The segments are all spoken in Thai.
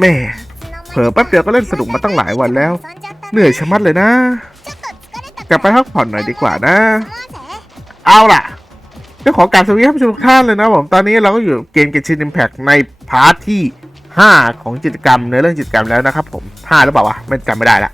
แม่เผลอแป๊บเดียวก็เล่นสนุกมาตั้งหลายวันแล้ว เหนื่อยชะมัดเลยนะ กลับไปพักผ่อนหน่อยดีกว่านะ เอาล่ะก็ขอการสวัสดีท่านผู้ชมทุกท่านเลยนะผมตอนนี้เราก็อยู่เกมเก n ชิน Impact ในพาร์ทที่ 5 ของกิจกรรมเนื้อเรื่องกิจกรรมแล้วนะครับผม5หรือเปล่าวะไม่จำไม่ได้ละ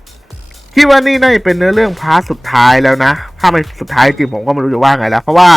คิดว่านี่น่าจะเป็นเนื้อเรื่องพาร์ทสุดท้ายแล้วนะถ้าไม่สุดท้ายจริงผมก็ไม่รู้จะว่าไงแล้ว เพราะว่า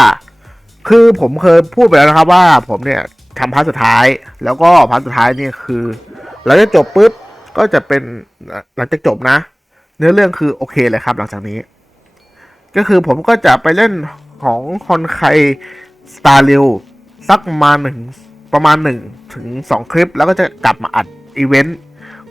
คือผมเคยพูดไปแล้วนะครับว่าผมเนี่ยทำพาร์ทสุดท้าย แล้วก็พาร์ทสุดท้ายนี่คือ หลังจากจบปุ๊บก็จะเป็นหลังจากจบนะ เนื้อเรื่องคือโอเคเลยครับ หลังจากนี้ ก็คือผมก็จะไปเล่นของคอนไคสตาร์ริวสักประมาณหนึ่งประมาณหนึ่งถึงสองคลิป แล้วก็จะกลับมาอัดอีเวนต์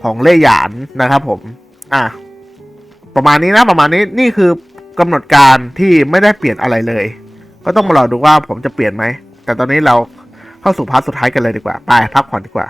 ของเล่หยานนะครับผม อะ ประมาณนี้นะประมาณนี้นี่คือกำหนดการที่ไม่ได้เปลี่ยนอะไรเลย ก็ต้องมารอดูว่าผมจะเปลี่ยนไหม แต่ตอนนี้เราเข้าสู่พาร์ทสุดท้ายกันเลยดีกว่า ไปพักผ่อนดีกว่า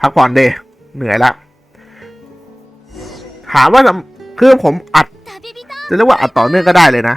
พักผ่อนเด เหนื่อยละ ถามว่าทำคือผมอัด จะเรียกว่าอัดต่อเนื่องก็ได้เลยนะ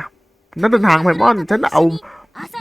นักเดินทางไพมอน ฉันเอา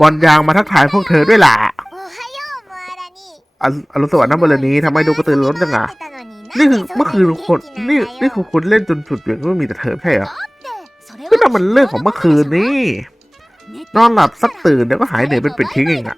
บอลยางมาทักทายพวกเธอด้วยล่ะออรุณสวัสดิ์น้ำบรนี้ทำไมดูกระตือรือร้นจังอะนี่คือเมื่อคืนคนนี่นี่คือคุณเล่นจนสุดเหวี่ยงไม่มีแต่เธอไม่ใช่เหรอก็นั่นมันเรื่องของเมื่อคืนนี่นอนหลับสักตื่นเดี๋ยวก็หายเหนื่อยเป็นเป็ดทิ้งเองอะ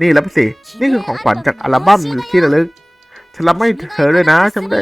นี่แล้วสิ นี่คือของขวัญจากอัลบั้มที่ระลึก ฉันรับให้เธอด้วยนะฉันไม่ได้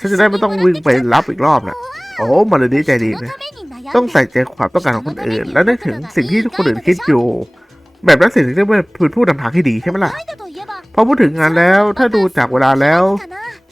ฉันจะได้ไม่ต้องวิ่งไปรับอีกรอบนะโอ้มาเลยดีใจดีนะต้องใส่ใจความต้องการของคนอื่น และนึกถึงสิ่งที่คนอื่นคิดอยู่ แบบนั้นสิ่งที่เรียกว่าเป็นผู้นำทางที่ดีใช่ไหมล่ะพอพูดถึงงานแล้วถ้าดูจากเวลาแล้ว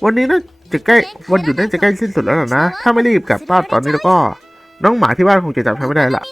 วันนี้น่าจะใกล้วันหยุดน่าจะใกล้สิ้นสุดแล้วล่ะนะ ถ้าไม่รีบกลับบ้านตอนนี้แล้วก็ น้องหมาที่บ้านคงจะจำฉันไม่ได้ละ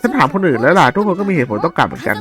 ฉันถามคนอื่นแล้วล่ะทุกคนก็มีเหตุผลต้องกลับเหมือนกัน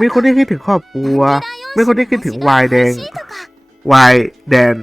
มีคนที่คิดถึงครอบครัว มีคนที่คิดถึงวายแดง วายแดน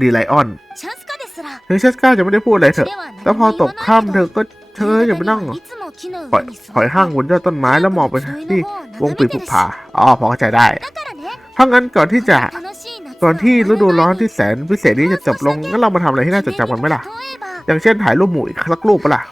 ดีไลออนถึงเชสก้าจะไม่ได้พูดอะไรเถอะ แล้วพอตกค่ำเธอก็เธออย่าไปนั่งหอยหอยห้างบนยอดต้นไม้แล้วมองไปที่วงปีกผุผาอ๋อพอเข้าใจได้ถ้างั้นก่อนที่จะก่อนที่ฤดูร้อนที่แสนพิเศษนี้จะจบลงงั้นเรามาทำอะไรที่น่าจดจำกันไหมล่ะ อย่างเช่นถ่ายรูปหมู่อีกสักรูปปะล่ะ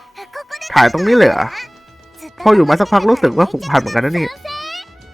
ถ่ายตรงนี้เลยเหรอพออยู่มาสักพักรู้สึกว่าผูกพันเหมือนกันนะนี่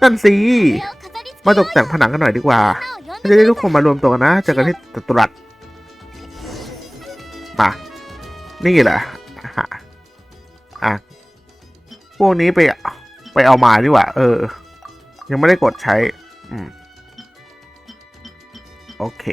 นั่นสิ มาตกแต่งผนังกันหน่อยดีกว่าจะได้ทุกคนมารวมตัวกันนะเจอกันที่จตุรัสมานี่แหละหาอะพวกนี้ไปไปเอามาดีกว่า เออ ยังไม่ได้กดใช้ อืม โอเค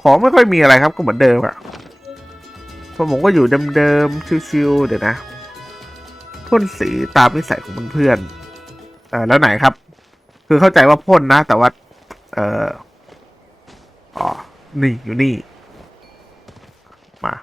ของไม่ค่อยมีอะไรครับก็เหมือนเดิมอะพอผมก็อยู่เดิมๆ ชิวๆ เดี๋ยวนะพ่นสีตามนิสัยของเพื่อนๆ เออแล้วไหนครับ คือเข้าใจว่าพ่นนะ แต่ว่า เอออ๋อ นี่อยู่นี่ มา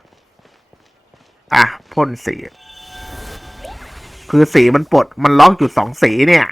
อะพ่นสี คือสีมันปลด มันล็อกอยู่สองสีเนี่ย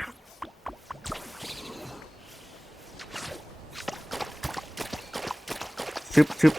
ชึบชึบ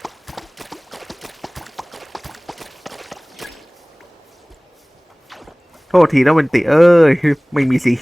โทษทีนะเวนติ เอ้ย ไม่มีสี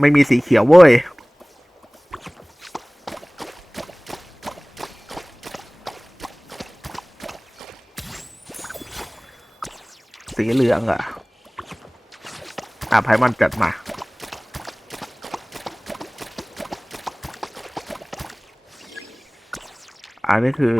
ไม่มีสีเขียวเว้ย สีเหลืองอะอะไพมันจัดมา อันนี้คือ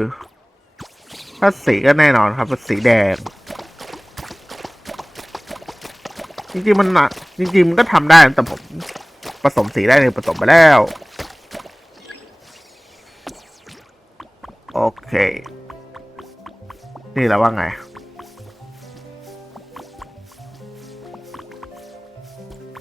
ถ้าสีก็แน่นอนครับเป็นสีแดง จริงๆมันนะจริงๆมันก็ทำได้แต่ผม ผสมสีได้เลยผสมไปแล้ว โอเค นี่แล้วว่าไง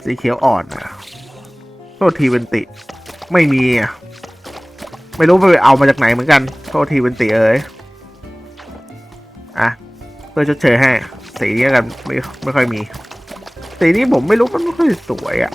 สีเขียวอ่อนนะโทษทีเป็นติ ไม่มีอะไม่รู้ไปเอามาจากไหนเหมือนกัน โทษทีเป็นตีเอ้ยอะ เพื่อชดเชยให้ สีนี้กันไม่ไม่ค่อยมี สีนี้ผมไม่รู้มันไม่ค่อยสวยอะ่ะ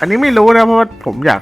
อันนี้ไม่รู้นะเพราะว่าผมอยาก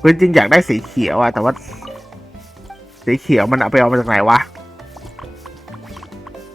คือจริงอยากได้สีเขียวอะแต่ว่า สีเขียวมันเอาไปเอามาจากไหนวะ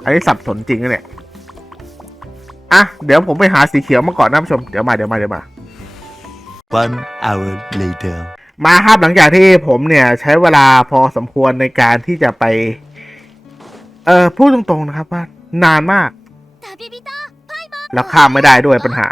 อันนี้สับสนจริงนะเนี่ยอะเดี๋ยวผมไปหาสีเขียวมาก่อนนะผู้ชมเดี๋ยวมาเดี๋ยวมาเดี๋ยวมา One hour later. มาครับหลังจากที่ผมเนี่ยใช้เวลาพอสมควรในการที่จะไป เอ่อพูดตรงๆนะครับว่านานมาก แล้วข้ามไม่ได้ด้วยปัญหา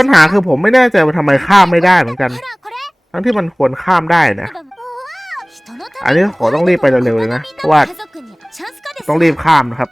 ปัญหาคือผมไม่แน่ใจว่าทำไมข้ามไม่ได้เหมือนกัน ทั้งที่มันควรข้ามได้นะ อันนี้ขอต้องรีบไปเร็วๆเลยนะ เพราะว่าต้องรีบข้ามนะครับ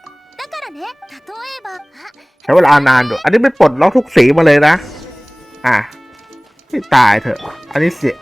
ใช้เวลานานด้วยอันนี้ไม่ปลดล็อกทุกสีมาเลยนะ อะที่ตายเถอะ อันนี้เสีย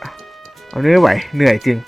อันนี้ไม่ไหว เหนื่อยจริง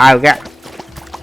เอาอีกแกะ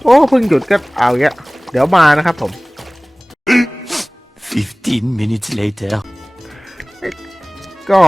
โอ้เพิ่งหยุดก็เอาอีกแกะเดี๋ยวมานะครับผม 15 minutes later. ก็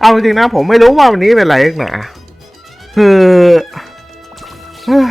เอาจริงๆนะ ผมไม่รู้ว่าวันนี้เป็นอะไรนักหนาคือเฮ้ย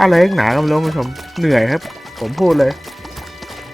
อะไรนักหนาก็ไม่รู้คุณผู้ชมเหนื่อยครับ ผมพูดเลย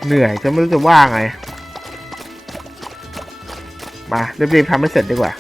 เหนื่อยจะไม่รู้จะว่าไง มารีบๆทำให้เสร็จดีกว่า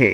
เค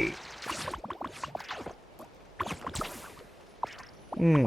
อืม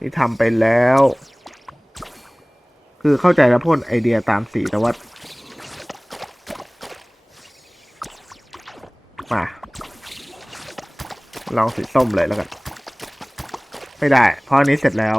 นี่ทำไปแล้ว คือเข้าใจแล้วพ่นไอเดียตามสีแต่ว่ามาลองสีส้มเลยแล้วกัน ไม่ได้ เพราะอันนี้เสร็จแล้ว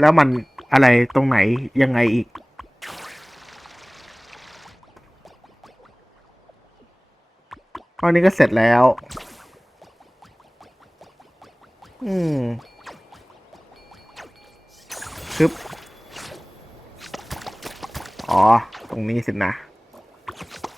แล้วมันอะไรตรงไหนยังไงอีก ตอนนี้ก็เสร็จแล้ว อืมคึบอ๋อ ตรงนี้สินะ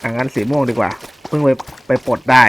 อังั้นสีม่วงดีกว่า เพิ่งไปไปปลดได้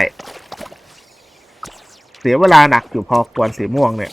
เสียเวลาหนักอยู่พอควรสีม่วงเนี่ย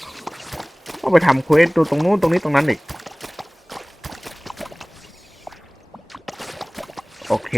ต้องไปทำเควสดูตรงนู้นตรงนี้ตรงนั้นอีก โอเค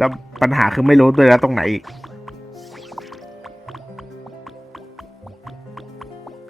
แล้วปัญหาคือไม่รู้ด้วยแล้วตรงไหนอีก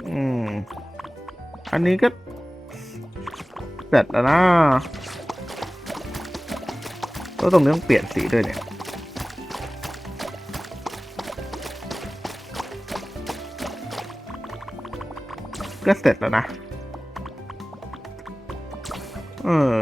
อืม อันนี้ก็เสร็จแล้วนะแล้วตรงนี้ต้องเปลี่ยนสีด้วยเนี่ยก็เสร็จแล้วนะ เออ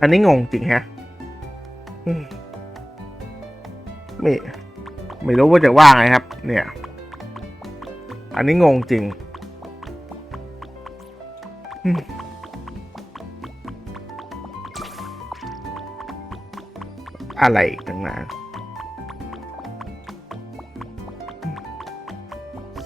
อันนี้งงจริงแฮะ ไม่ไม่รู้ว่าจะว่าไงครับ เนี่ย อันนี้งงจริงอะไรอีกตั้งนาน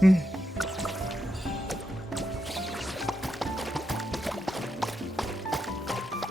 อืม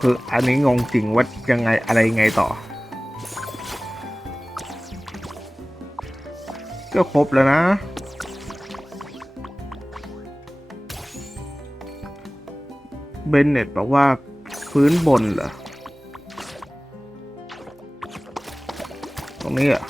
คืออันนี้งงจริงว่ายังไงอะไรไงต่อ ก็ครบแล้วนะ เบนเน็ตบอกว่าพื้นบนเหรอ ตรงนี้อะ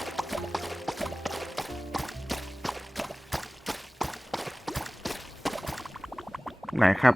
ไหนครับ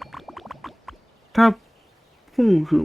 ถ้าพุ่งคือ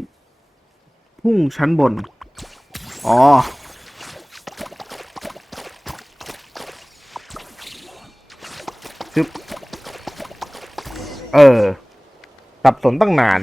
พุ่งชั้นบน อ๋อ ซึบเออตับสนตั้งนาน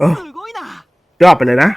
เออยอดไปเลยนะ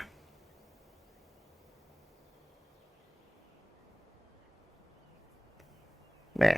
แม่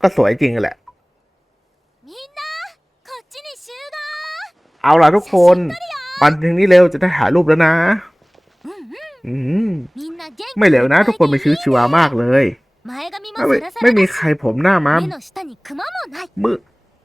ก็สวยจริงแหละ เอาล่ะทุกคนปันทึงนี้เร็วจะได้หารูปแล้วนะ อืม ไม่เหลวนะ ทุกคนไปชื้อชัวามากเลย ไม่ไม่ไม่มีใครผมหน้าม้ามืด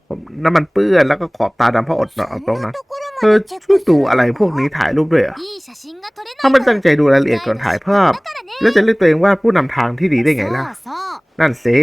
ผมน้ำมันเปื้อนแล้วก็ขอบตาดำเพราะอดนอนเอาตรงนั้นเธอช่วยดูอะไรพวกนี้ถ่ายรูปด้วยเหรอถ้ามันตั้งใจดูรายละเอียดก่อนถ่ายภาพ แล้วจะเรียกตัวเองว่าผู้นำทางที่ดีได้ไงล่ะ นั่นสิ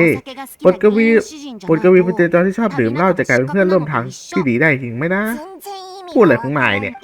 บทกวีบทกวีเป็นเจจอนที่ชอบดื่มเหล้าจะกลายเป็นเพื่อนร่วมทางที่ดีได้จริงไหมนะ พูดอะไรของนายเนี่ย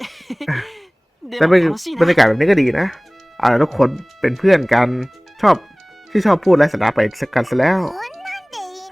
แต่เป็นบรรยากาศแบบนี้ก็ดีนะเอาล่ะทุกคนเป็นเพื่อนกันชอบ ที่ชอบพูดไร้สาระไปสักกันซะแล้ว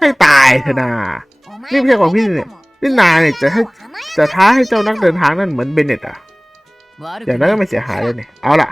ให้ตายเถอะนานี่ไม่ใช่ของพี่เนี่ยนี่นาเนี่ยจะให้จะท้าให้เจ้านักเดินทางนั่นเหมือนเบนเนตอะอย่างนั้นก็ไม่เสียหายเลยเนี่ยเอาล่ะ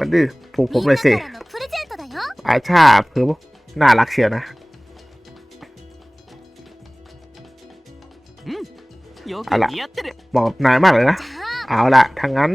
มันดื้อผูกผมเลยสิอาชาเพื่อน่ารักเชียวนะเอาล่ะบอกนายมากเลยนะ เอาล่ะทางนั้น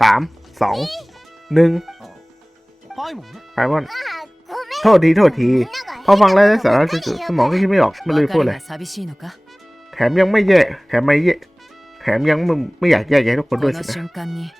สามสอง หนึ่งไพมอนโทษทีโทษที พอฟังแล้วสาระสุดสมองก็คิดไม่ออกไม่เลยพูดเลยแถมยังไม่แย่แถมไม่แย่แถมยังไม่อยากแยกแยะทุกคนด้วยสินะ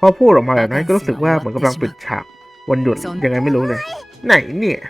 พอพูดออกมาแบบนั้นก็รู้สึกว่าเหมือนกำลังปิดฉากวันหยุดยังไงไม่รู้เลย ไหนเนี่ย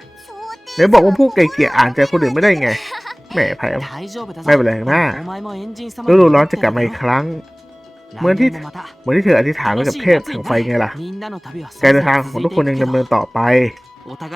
ไหนบอกว่าพูดไกลเกลี่ยอ่านใจคนอื่นไม่ได้ไงแหมไผ่ไม่เป็นไรนะฤดูร้อนจะกลับมาอีกครั้ง เหมือนที่เหมือนที่เธออธิษฐานไว้กับเทพแห่งไฟไงล่ะการเดินทางของทุกคนยังดำเนินต่อไป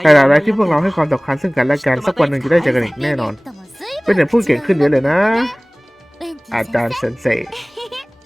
แต่หลายที่พวกเราให้ความสำคัญซึ่งกันและกันสักวันหนึ่งจะได้เจอกันอีกแน่นอน เป็นเด็กพูดเก่งขึ้นเยอะเลยนะ อาจารย์เซนเซ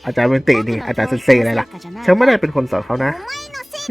อาจารย์เวนตินี่อาจารย์เซนเซอะไรล่ะฉันไม่ได้เป็นคนสอนเขานะ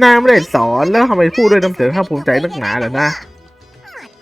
นายไม่ได้สอนแล้วทำไมพูดด้วยน้ำเสียงข้าภูมิใจนักหนาล่ะนะ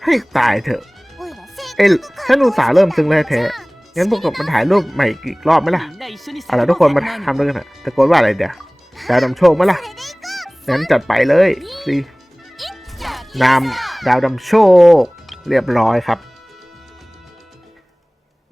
ให้ตายเถอะ เอ้ฉันอุตส่าห์เริ่มซึ้งแล้วแท้ งั้นพวกกัมันถ่ายรูปใหม่อีกรอบไหมล่ะเอาล่ะทุกคนมาทำด้วยกันเะตะโกนว่าอะไรเดี๋ยวดาวดำโชคไหมล่ะงั้นจัดไปเลยสินำดาวดำโชค เรียบร้อยครับ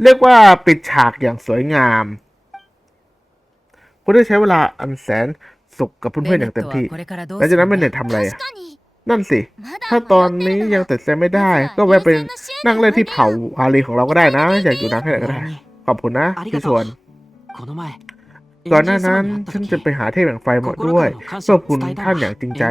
เรียกว่าปิดฉากอย่างสวยงามคุณได้ใช้เวลาอันแสนสุขกับเพื่อนๆอย่างเต็มที่แล้วจากนั้นเบนเน็ตทำอะไรนั่นสิ ถ้าตอนนี้ยังตัดสินไม่ได้ ก็แวะไป นั่งเล่นที่เผาอารีของเราก็ได้นะ อยากอยู่นั่งแค่ไหนก็ได้ ขอบคุณนะที่ชวนก่อนหน้านั้นฉันจะไปหาเทพแห่งไฟหมดด้วยขอบคุณท่านอย่างจริงใจ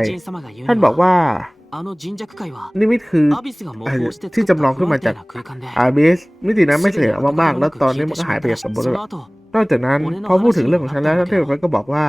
ท่านบอกว่านี่มิตคือที่จำลองขึ้นมาจากอาบิสมิตินั้นไม่เสียมากแล้วตอนนี้มันก็หายไปอย่างสมบูรณ์แล้วนอกจากนั้นพอพูดถึงเรื่องของฉันแล้วท่านเทพไฟก็บอกว่า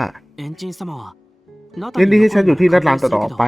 ยินดีที่ฉันอยู่ที่นัดลานต่อไป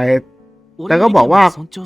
แต่ก็บอกว่า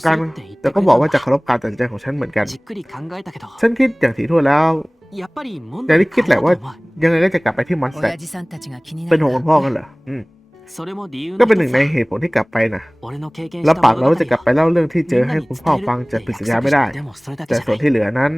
การแต่ก็บอกว่าจะเคารพการตัดสินใจของฉันเหมือนกัน ฉันคิดอย่างถี่ถ้วนแล้วแต่ที่คิดแหละว่า ยังไงก็จะกลับไปที่มอนสเตอร์เป็นห่วงคุณพ่อกันเหรออืมก็เป็นหนึ่งในเหตุผลที่กลับไปนะรับปากแล้วว่าจะกลับไปเล่าเรื่องที่เจอให้คุณพ่อฟังจะผิดสัญญาไม่ได้ แต่ส่วนที่เหลือนั้น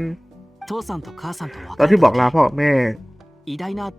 ตอนที่บอกลาพ่อแม่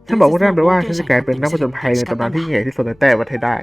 ฉันบอกว่าท่านแปลว่าฉันจะกลายเป็นนักผจญภัยในตำนานที่ใหญ่ที่สุดในแต่ประเทศได้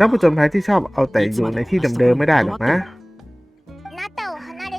นักผจญภัยที่ชอบเอาแต่อยู่ในที่เดิมๆไม่ได้หรอกนะ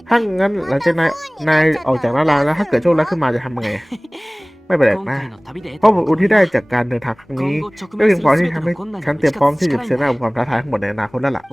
ถ้างั้นหลังจากนายนายออกจากนาราแล้วถ้าเกิดโชคร้าขึ้นมาจะทำไง ไม่แปลกนะเพราะผลอุทิศได้จากการเดินทางครั้งนี้ก็เพียงพอที่ทำให้ฉันเตรียมพร้อมที่จะเผชิญหน้าความท้าทายทั้งหมดในอนาคตแล้วล่ะ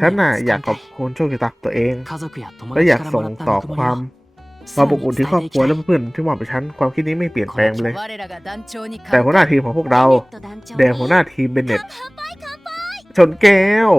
ฉันน่ะอยากขอบคุณโชคชะตาตัวเอง และอยากส่งต่อความ ความอบอุ่นที่ครอบครัวและเพื่อนๆที่มอบไปฉันความคิดนี้ไม่เปลี่ยนแปลงเลย แต่หัวหน้าทีมของพวกเราแดงหัวหน้าทีมเบนเน็ตชนแก้ว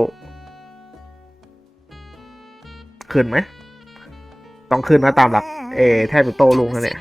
คืนไหมต้องคืนนะตามหลักเอแทบจะโตลงแลเนี่ย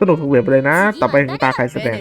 สนุกสุดเหวี่ยงไปเลยนะ ต่อไปถึงตาใครแสดง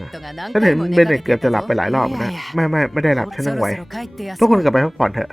ฉันเห็นเบนเน็ตเกือบจะหลับไปหลายรอบนะ ไม่ไม่ไม่ได้หลับฉันนั่งไหวทุกคนกลับไปพักผ่อนเถอะ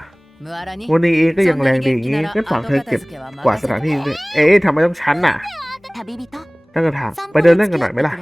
วันนี้เอก็ยังแรงดีอย่างนี้ก็ฝากเธอเก็บกว่าสถานที่ด้ยเอ๊ทำไมต้องชั้นน่ะน่างกระถางไปเดินเล่นกันหน่อยไหมล่ะ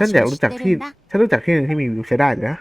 ฉันอยากรู้จักที่ ฉันรู้จักที่หนึ่งที่มีวิวใช้ได้เลยนะ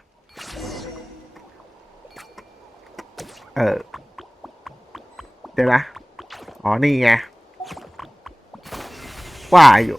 เออ เดี๋ยวนะ อ๋อ นี่ไง ว่าอยู่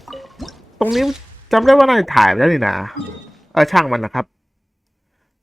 ตรงนี้จำได้ว่านายถ่ายแล้วนี่นะ เออ ช่างมันนะครับ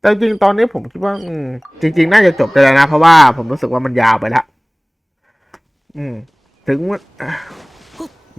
แต่จริงตอนนี้ผมคิดว่า อืม จริง ๆ น่าจะจบไปแล้วนะ เพราะว่าผมรู้สึกว่ามันยาวไปละอืม ถึง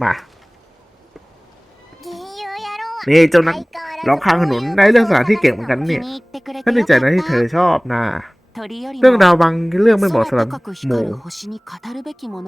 มานี่เจ้านักร้องข้างถนนในเรื่องสารที่เก่งเหมือนกันเนี่ยฉันดีใจนะที่เธอชอบนะเรื่องราวบางเรื่องไม่เหมาะสำหรับหมู่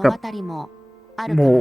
กับหมู่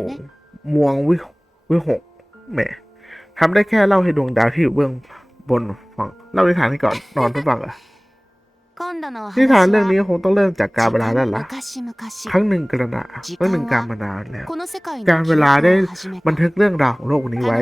มวงวิวหกแหมทำได้แค่เล่าให้ดวงดาวที่อยู่เบื้อง บนฝั่งเล่านิทานให้ก่อนนอนเพื่อฟังเหรอนิทานเรื่องนี้คงต้องเริ่มจากการเวลาแล้วล่ะครั้งหนึ่งกระนาครั้งหนึ่งการมานานแล้ว การเวลาได้บันทึกเรื่องราวของโลกนี้ไว้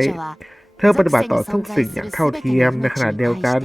เธอปฏิบัติต่อทุกสิ่งอย่างเท่าเทียมในขณะเดียวกัน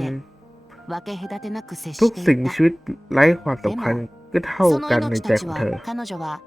ทุกสิ่งมีชีวิตไร้ความสำคัญ ก็เท่ากันในใจของเธอ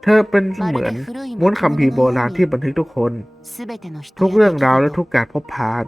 เธอเป็นเหมือนม้วนคำพีโบราณที่บันทึกทุกคน ทุกเรื่องราวและทุกการพบพาน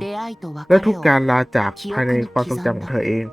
และทุกการลาจากภายในความทรงจำของเธอเอง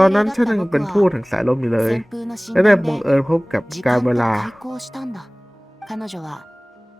ตอนนั้นฉันยังเป็นผู้ถึงสายลมอยู่เลย และได้บังเอิญพบกับการเวลา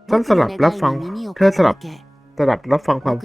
ฉันสลับรับฟัง เธอสลับสลับรับฟังความ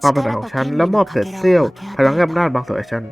ความปัญหาของฉัน และมอบเศษเสี้ยวพลังอำนาจบางส่วนให้ฉัน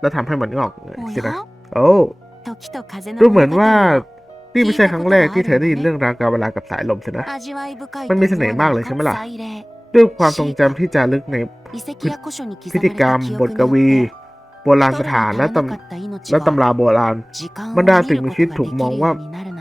และทำให้มันงอกเงยสินะ โอ้ ดูเหมือนว่านี่ไม่ใช่ครั้งแรกที่เธอได้ยินเรื่องราวกาเวลากับสายลมสินะ มันมีเสน่ห์มากเลยใช่ไหมล่ะ ด้วยความทรงจำที่จะลึกในพิธีกรรม บทกวี โบราณสถานและตำและตำราโบราณ บรรดาสิ่งมีชีวิตถูกมองว่า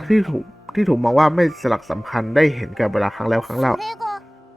ที่ถูกที่ถูกมองว่าไม่สลักสำคัญได้เห็นกาบเวลาครั้งแล้วครั้งเล่า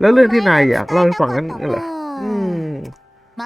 แล้วเรื่องที่นายอยากเล่าให้ฟังนั้นเหรออืม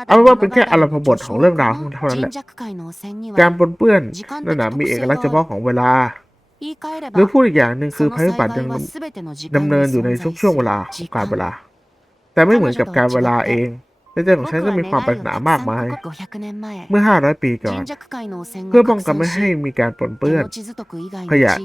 เอาเป็นว่าเป็นแค่อารมณ์บทของเรื่องราวเท่านั้นแหละ การปนเปื้อนนั่นนะมีเอกลักษณ์เฉพาะของเวลา หรือพูดอีกอย่างหนึ่งคือภัยพิบัติยังดำเนินอยู่ในทุกช่วงเวลาของการเวลา แต่ไม่เหมือนกับการเวลาเองในใจของฉันก็มีความปรารถนามากมาย เมื่อ 500 ปีก่อน เพื่อป้องกันไม่ให้มีการปนเปื้อน ขยาย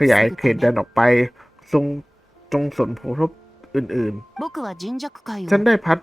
ขยายเขตแดนออกไปทรงจงสนผลกระทบ อื่นๆ ฉันได้พัด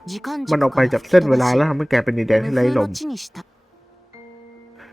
มันออกไปจากเส้นเวลาแล้วทำให้แกเป็นดินแดนที่ไร้ลม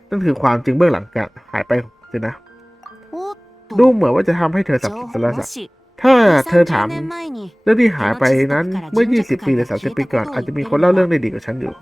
นั่นคือความจริงเบื้องหลังการหายไปของสินะ ดูเหมือนว่าจะทำให้เธอสับสนสารสัตว์ถ้าเธอถามเรื่องที่หายไปนั้นเมื่อ 20 ปีหรือ 30 ปีก่อนอาจจะมีคนเล่าเรื่องได้ดีกว่าฉันอยู่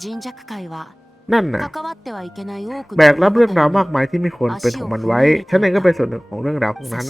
นั่นนะแบกรับเรื่องราวมากมายที่ไม่ควรเป็นของมันไว้ ฉันเองก็เป็นส่วนหนึ่งของเรื่องราวพวกนั้น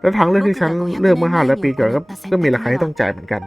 และทางเรื่องที่ฉันเลือกเมื่อ500ปีก่อนก็ก็มีราคาที่ต้องจ่ายเหมือนกัน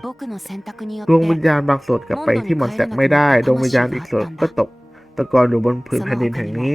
ดวงวิญญาณบางส่วนกลับไปที่มอนสเตอร์ไม่ได้ดวงวิญญาณอีกส่วนก็ตกตะกอนอยู่บนผืนแผ่นดินแห่งนี้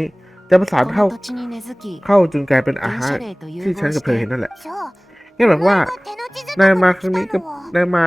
จะประสานเข้าเข้าจนกลายเป็นอาหารที่ฉันกับเธอเห็นนั่นแหละงั้นหมายความว่านายมาครั้งนี้ก็นายมา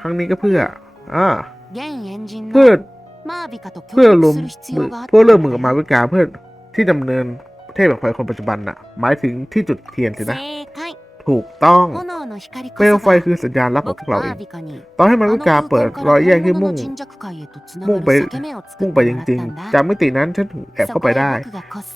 ครั้งนี้ก็เพื่ออ่าเพื่อเพื่อรวมมือเพื่อเริ่มมือกับมาวิกาเพื่อที่ดำเนินเทพแห่งไฟคนปัจจุบันน่ะ หมายถึงที่จุดเทียนสินะ ถูกต้อง เปลวไฟคือสัญญาณรับของพวกเราเอง ตอนให้มาวิกาเปิดรอยแยกที่มุ่ง มุ่งไปมุ่งไปจริงๆจากมิตินั้นฉันถึงแอบเข้าไปได้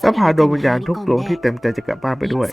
แล้วพาดวงวิญญาณทุกดวงที่เต็มใจจะกลับบ้านไปด้วย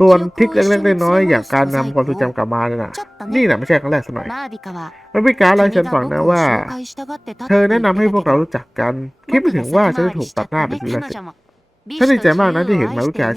ส่วนทริกเล็กๆน้อยๆอย่างการนำความทรงจำกลับมาเนี่ยนะนี่นะไม่ใช่ครั้งแรกสักหน่อยมันวิกาเล่าให้ฉันฟังนะว่า เธอแนะนำให้พวกเรารู้จักกัน คิดไม่ถึงว่าฉันจะถูกตัดหน้าไปทีละสิ ฉันดีใจมากนะที่เห็นมาวิกา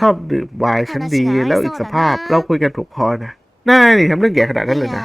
ชอบดื่มไวน์ชั้นดีแล้วอีกสภาพเราคุยกันถูกคอนะน่านี่ทำเรื่องแย่ขนาดนั้นเลยนะ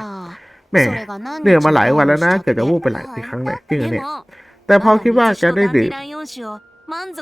แหมเหนื่อยมาหลายวันแล้วนะเกิดจะวูบไปหลายครั้งเลยจริงเหรอเนี่ยแต่พอคิดว่าแกได้ดื่ม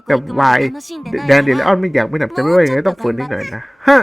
กับไวน์แดนเดลออนไม่อยากไม่หนับจะไม่ว่าอย่างไรต้องฝืนนิดหน่อยนะฮะ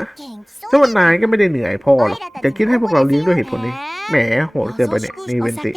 สวันนายก็ไม่ได้เหนื่อยพอหรอกจะคิดให้พวกเราเลี้ยงด้วยเหตุผลนี้แหมโหดเกินไปเนี่ยนี่เวนติ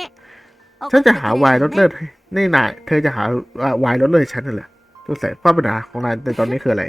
ฉันจะหาไวน์รสเลิศให้นี่นายเธอจะหาไวน์รสเลิศให้ฉันนั่นแหละ ตัวใส่ความปัญหาของนายในตอนนี้คืออะไร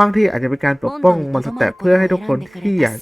บางทีอาจจะเป็นการปกป้องมอนสเตอร์เพื่อให้ทุกคนที่อยาก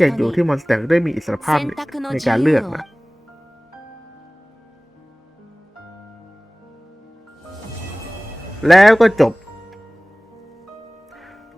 อยากอยู่ที่มอนสเตอร์ได้มีอิสรภาพในการเลือกนะแล้วก็จบ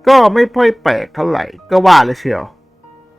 ก็ไม่ค่อยแปลกเท่าไหร่ก็ว่าเลยเชียว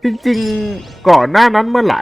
จริงๆก่อนหน้านั้นเมื่อไหร่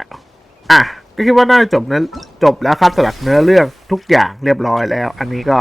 อะก็คิดว่าน่าจะจบเนื้อจบแล้วครับสลักเนื้อเรื่องทุกอย่างเรียบร้อยแล้ว อันนี้ก็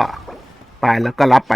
ไปแล้วก็รับไป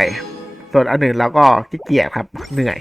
ส่วนอันอื่นเราก็ขี้เกียจครับเหนื่อย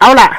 เอาล่ะ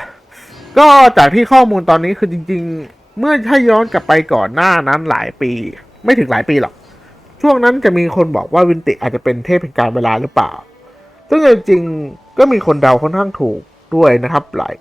ก็จากที่ข้อมูลตอนนี้คือจริง ๆ เมื่อถ้าย้อนกลับไปก่อนหน้านั้นหลายปี ไม่ถึงหลายปีหรอก ช่วงนั้นจะมีคนบอกว่าวินติอาจจะเป็นเทพแห่งการเวลาหรือเปล่า ซึ่งจริงๆก็มีคนเดาค่อนข้างถูกด้วยนะครับหลาย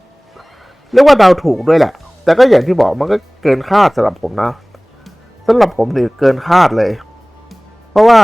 เรียกว่าเดาถูกด้วยแหละ แต่ก็อย่างที่บอกมันก็เกินคาดสำหรับผมนะสำหรับผมนี่เกินคาดเลย เพราะว่า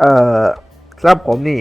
เอ่อสำหรับผมนี่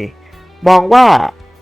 มองว่า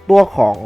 ตัวของ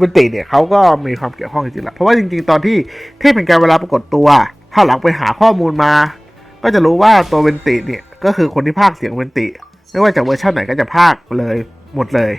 วินติเนี่ยเขาก็มีความเกี่ยวข้องจริงๆแหละเพราะว่าจริงๆ ตอนที่เทพแห่งการเวลาปรากฏตัว ถ้าหลังไปหาข้อมูลมา ก็จะรู้ว่าตัวเวนติเนี่ยก็คือคนที่พากเสียงเวนติ ไม่ว่าจากเวอร์ชันไหนก็จะพากเลยหมดเลย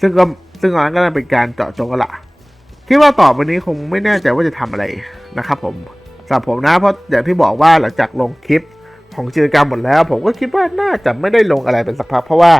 ซึ่งก็ซึ่งอันนั้นก็เป็นการเจาะจงกันละคิดว่าต่อไปนี้คงไม่แน่ใจว่าจะทำอะไรนะครับผมสำหรับผมนะเพราะอย่างที่บอกว่าหลังจากลงคลิป ของกิจกรรมหมดแล้ว ผมก็คิดว่าน่าจะไม่ได้ลงอะไรเป็นสักพักเพราะว่า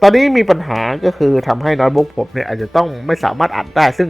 ตอนนี้มีปัญหาก็คือทำให้น้ตบุ๊กผมเนี่ยอาจจะต้องไม่สามารถอัดได้ ซึ่ง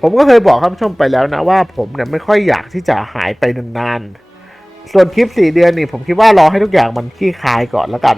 ผมก็เคยบอกท่านผู้ชมไปแล้วนะว่าผมเนี่ยไม่ค่อยอยากที่จะหายไปนานๆ ส่วนคลิป 4 เดือนนี่ผมคิดว่ารอให้ทุกอย่างมันคลี่คลายก่อนแล้วกัน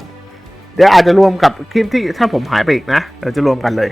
เดี๋ยวอาจจะรวมกับคลิปที่ถ้าผมหายไปอีกนะเราจะรวมกันเลย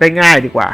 ได้ง่ายดีกว่า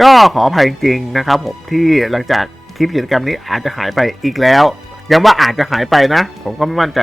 ก็ขออภัยจริงๆนะครับผมที่หลังจากคลิปกิจกรรมนี้อาจจะหายไปอีกแล้ว ย้ำว่าอาจจะหายไปนะ ผมก็ไม่มั่นใจ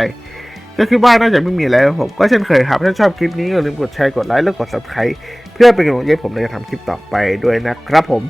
ก็คิดว่าน่าจะไม่มีแล้วผมก็เช่นเคยครับถ้าชอบคลิปนี้อย่าลืมกดแชร์กดไลค์แล้วกด subscribe เพื่อเป็นกำลังใจผมในการทำคลิปต่อไปด้วยนะครับผม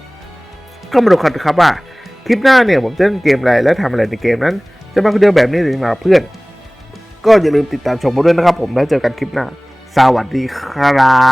ก็มาดูกันครับว่าคลิปหน้าเนี่ยผมจะเล่นเกมอะไรและทำอะไรในเกมนั้น จะมาคนเดียวแบบนี้หรือมาเพื่อน ก็อย่าลืมติดตามชมมาด้วยนะครับผมแล้วเจอกันคลิปหน้า สวัสดีครั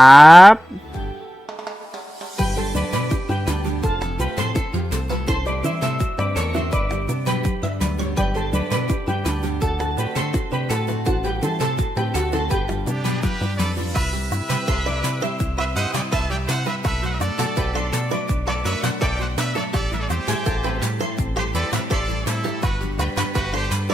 บ